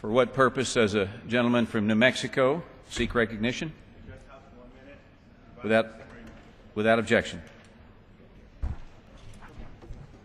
For what purpose does a gentleman from New Mexico seek recognition? Without, without objection.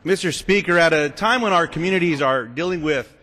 Mr. Speaker, at a time when our communities are dealing with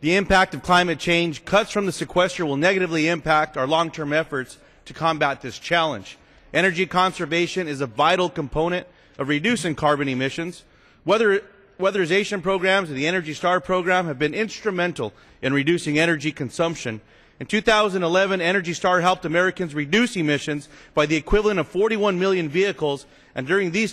the impact of climate change, cuts from the sequester will negatively impact our long-term efforts to combat this challenge. Energy conservation is a vital component of reducing carbon emissions. Weather, weatherization programs and the Energy Star program have been instrumental in reducing energy consumption. In 2011, Energy Star helped Americans reduce emissions by the equivalent of 41 million vehicles, and during these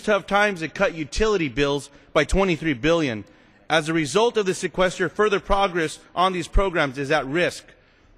tough times, it cut utility bills by 23 billion. As a result of the sequester, further progress on these programs is at risk.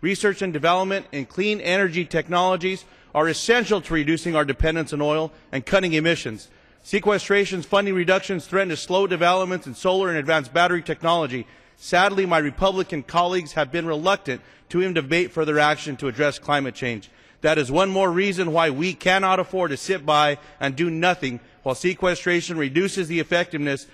Research and development in clean energy technologies are essential to reducing our dependence on oil and cutting emissions. Sequestration's funding reductions threaten to slow developments in solar and advanced battery technology. Sadly, my Republican colleagues have been reluctant to even debate further action to address climate change. That is one more reason why we cannot afford to sit by and do nothing while sequestration reduces the effectiveness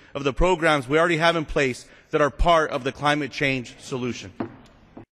of the programs we already have in place that are part of the climate change solution.